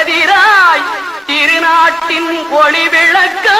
கதிராய் திருநாட்டின் ஒளி விளக்காய்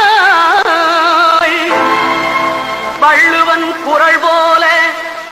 வள்ளுவன் குரல் போல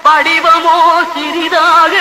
படிவமோ சிறிதாக.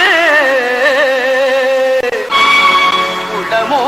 உடமோ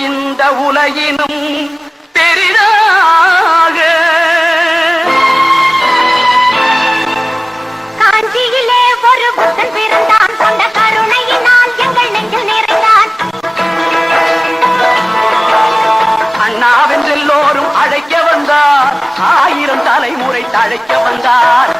இந்த உலகின் எல்லோரும் அழைக்க வந்தார். ஆயிரம் தலைமுறை தழைக்க வந்தார்.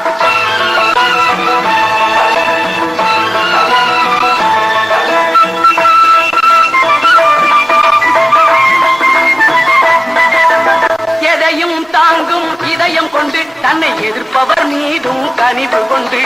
எதையும் தாங்கும் இதயம் கொண்டு தன்னை எதிர்ப்பவர் மீதும் கனிவு கொண்டு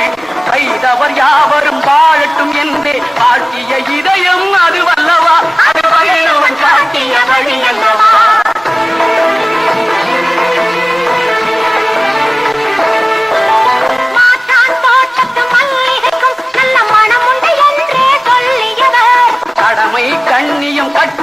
கைதவர் யாவரும் வாழட்டும் என்று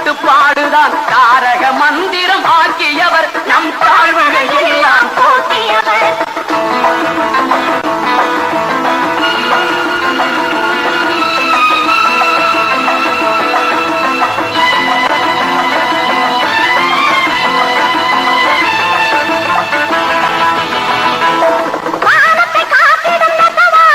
கட்டுப்பாடுதான் தாரக மந்திர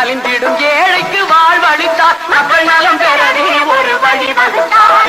நலிந்திடும் ஏழைக்கு வாழ்வழித்தார் மக்கள் நலம் பெறவே ஒரு வழி வகுத்தார்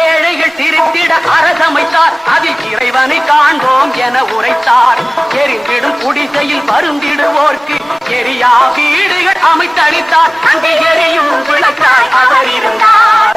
ஏழைகள் திருத்திட அரசமைத்தார் அதில் இறைவனை காண்போம் என உரைத்தார். எரிந்திடும் குடிசையில் வருந்திடுவோர்க்கு எரியா வீடுகள் அமைத்தளித்தார். அங்கு எரியும் விளக்காய் அவர் இருந்தார்.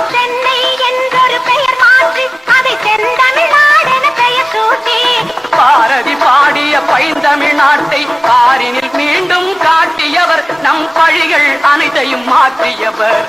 பைந்தமிழ்நாட்டை காரினில் மீண்டும் காட்டியவர் நம் பழிகள் அனைத்தையும் மாற்றியவர்.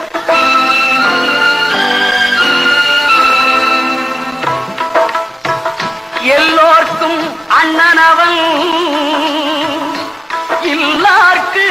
எல்லோர்க்கும் அண்ணனவன். இல்லார்க்கு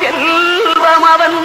செல்வம் அவன்.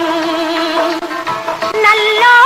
நல்லா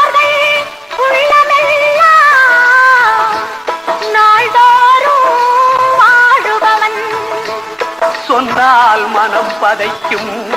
சொன்னால் மனம் பதைக்கும்.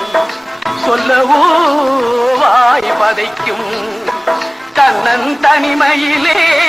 சொல்லவோ வாய் பதைக்கும். தன்னன் தனிமையிலே